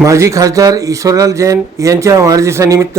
माजी खासदार ईश्वरलाल जैन यांच्या वाढदिवसानिमित्त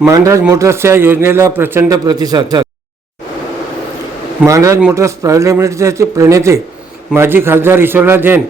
मानराज मोटर्सच्या योजनेला प्रचंड प्रतिसाद मानराज मोटर्स प्रायव्हेट लिमिटेडचे प्रणेते माजी खासदार ईश्वरलाल जैन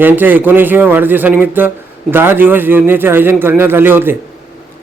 यांच्या एकोणीसशेव्या वाढदिवसानिमित्त दहा दिवस योजनेचे आयोजन करण्यात आले होते.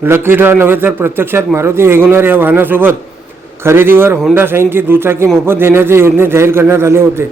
लकी ड्रॉ नव्हे तर प्रत्यक्षात मारुती वेगुनर या वाहनासोबत खरेदीवर होंडा शाईनची दुचाकी मोफत देण्याचे योजने जाहीर करण्यात आले होते.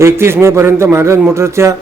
एकतीस मेपर्यंत महाराज मोटर्सच्या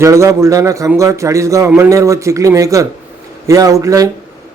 जळगाव बुलढाणा खामगाव चाळीसगाव अमळनेर व चिखली मेहकर या आउटलाईन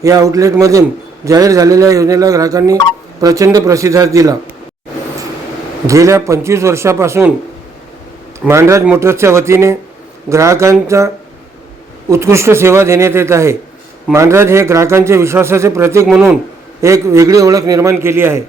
या आउटलेटमधून जाहीर झालेल्या योजनेला ग्राहकांनी प्रचंड प्रतिसाद दिला. गेल्या पंचवीस वर्षापासून मानराज मोटर्सच्या वतीने ग्राहकांचा उत्कृष्ट सेवा देण्यात येत आहे. मानराज हे ग्राहकांच्या विश्वासाचे प्रतीक म्हणून एक वेगळी ओळख निर्माण केली आहे.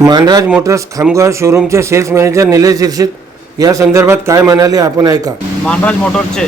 मानराज मोटर्स खामगाव शोरूमचे सेल्स मॅनेजर निलेश दीक्षित या संदर्भात काय म्हणाले आपण ऐका. मानराज मोटरचे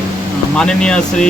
माननीय श्री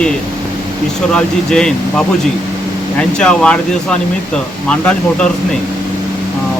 ईश्वरलालजी जैन बाबूजी यांच्या वाढदिवसानिमित्त मानराज मोटर्सने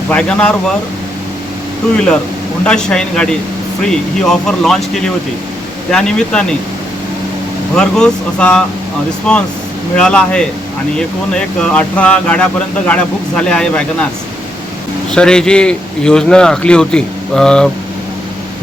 वॅगनारवर टू व्हीलर हुंडा शाईन गाडी फ्री ही ऑफर लॉन्च केली होती. त्यानिमित्ताने भरघोस असा रिस्पॉन्स मिळाला आहे आणि एकूण एक अठरा गाड्यापर्यंत गाड्या बुक झाल्या आहे वॅगनार्स सर ही जी योजना आखली होती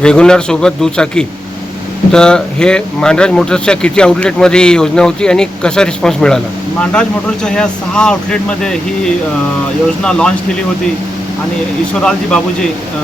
वेगुनारसोबत दुचाकी तर हे मानराज मोटर्सच्या किती आउटलेटमध्ये ही योजना होती आणि कसा रिस्पॉन्स मिळाला? मानराज मोटरच्या ह्या सहा आउटलेटमध्ये ही अ, योजना लॉन्च केली होती. आणि ईश्वरालजी बाबूजी अ,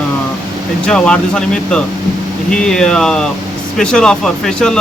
यांच्या वाढदिवसानिमित्त ही स्पेशल ऑफर स्पेशल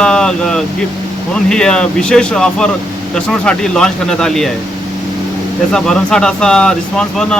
गिफ्ट म्हणून ही अ, विशेष ऑफर कस्टमरसाठी लॉन्च करण्यात आली आहे. त्याचा भरमसाठ असा रिस्पॉन्स पण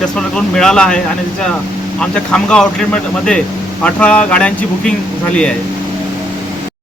कस्टमरकडून मिळाला आहे. आणि त्याच्या आमच्या खामगाव आउटलेटमध्ये अठरा गाड्यांची बुकिंग झाली आहे.